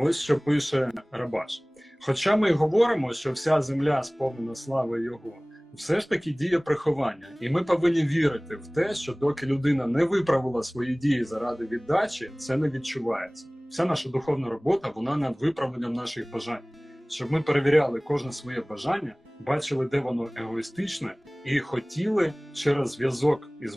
Ось що пише Рабаш. Хоча ми говоримо, що вся земля сповнена слави Його, все ж таки діє приховання, і ми повинні вірити в те, що доки людина не виправила свої дії заради віддачі, це не відчувається. Вся наша духовна робота вона над виправленням наших бажань, щоб ми перевіряли кожне своє бажання, бачили, де воно егоїстичне, і хотіли через зв'язок із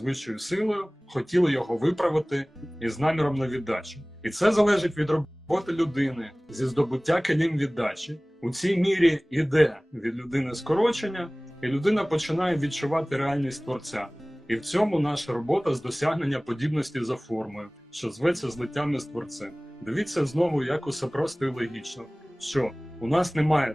вищою силою, хотіли його виправити із наміром на віддачу. І це залежить від роботи людини зі здобуття келім віддачі. У цій мірі іде від людини скорочення, і людина починає відчувати реальність творця. І в цьому наша робота з досягнення подібності за формою, що зветься злиттями з творцем. Дивіться знову, як усе просто і логічно, що у нас немає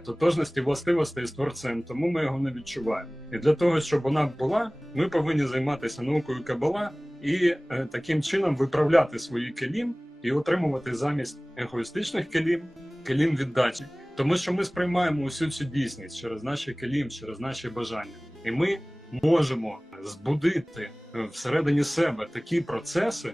тотожності властивостей з творцем, тому ми його не відчуваємо. І для того, щоб вона була, ми повинні займатися наукою кабала і е, таким чином виправляти свої келім і отримувати замість егоїстичних келім келім віддачі. Тому що ми сприймаємо усю цю дійсність через наші келім, через наші бажання, і ми можемо збудити е, всередині себе такі процеси,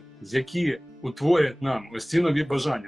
які утворять нам ось ці нові бажання.